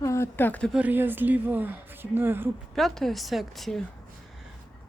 А, так, тепер я зліва вхідної групи п'ятої секції.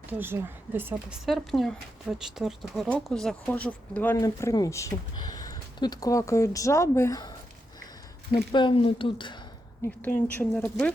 Тож 10 серпня 24 року заходжу в підвальне приміщення. Тут квакають жаби. Напевно, тут ніхто нічого не робив,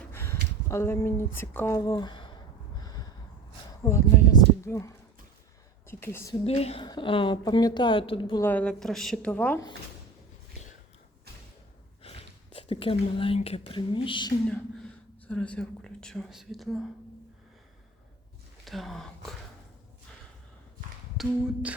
але мені цікаво. Ладно, я зайду тільки сюди. Пам'ятаю, тут була електрощитова. Це таке маленьке приміщення. Зараз я включу світло. Так. Тут.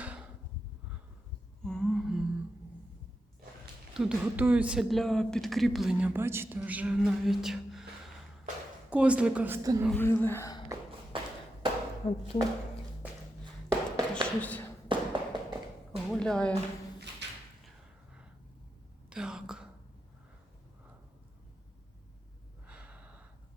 Тут готуються для підкріплення, бачите, вже навіть козлика встановили. А тут щось гуляє. Так.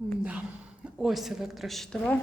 Да. Ось електрощитова.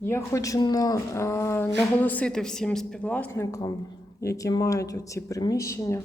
Я хочу на, е, наголосити всім співвласникам, які мають оці приміщення.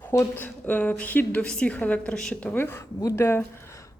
Вход, е, вхід до всіх електрощитових буде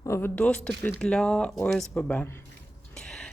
в доступі для ОСББ.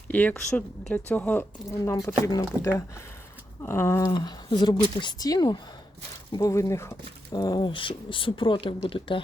І якщо для цього нам потрібно буде е, зробити стіну, бо ви них супротив будете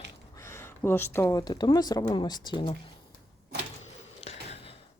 влаштовувати, то ми зробимо стіну.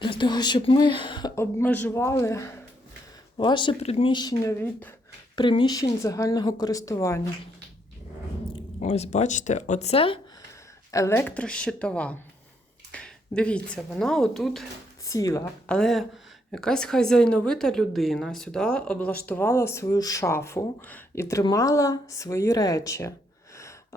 Для того, щоб ми обмежували ваше приміщення від приміщень загального користування. Ось бачите, оце електрощитова. Дивіться, вона отут ціла, але якась хазяйновита людина сюди облаштувала свою шафу і тримала свої речі.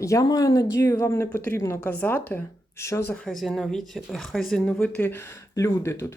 Я маю надію, вам не потрібно казати, що за хазяйновиті, люди тут.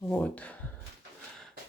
От.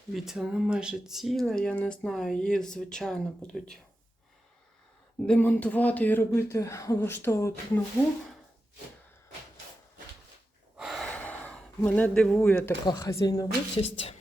Дивіться, вона майже ціла, я не знаю, її, звичайно, будуть демонтувати і робити, облаштовувати нову. Мене дивує така хазяйновитість.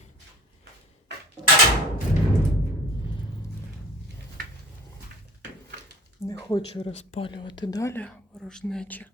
Не хочу розпалювати далі ворожнечі.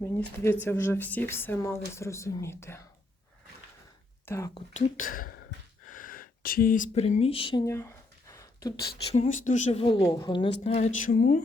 Мені здається, вже всі все мали зрозуміти. Так, отут чиїсь приміщення. Тут чомусь дуже волого. Не знаю чому.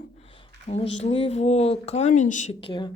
Можливо, камінщики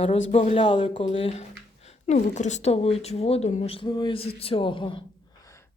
розбавляли, коли ну, використовують воду, можливо, із-за цього.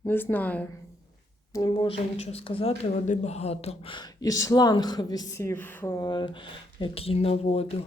Не знаю. Не можу нічого сказати, води багато. І шланг висів, е, який на воду.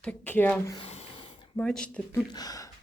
Таке. Бачите, тут,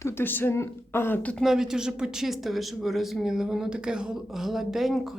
тут іще. А, тут навіть уже почистили, щоб ви розуміли. Воно таке гл- гладеньке,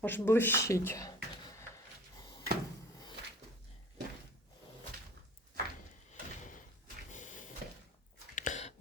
аж блищить.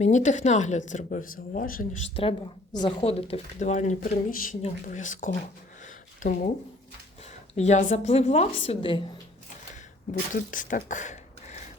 Мені технагляд зробив зауваження, що треба заходити в підвальні приміщення обов'язково. Тому я запливла сюди, бо тут так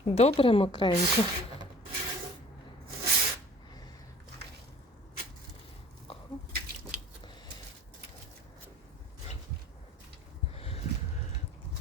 добре мокренько.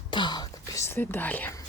Так, пішли далі.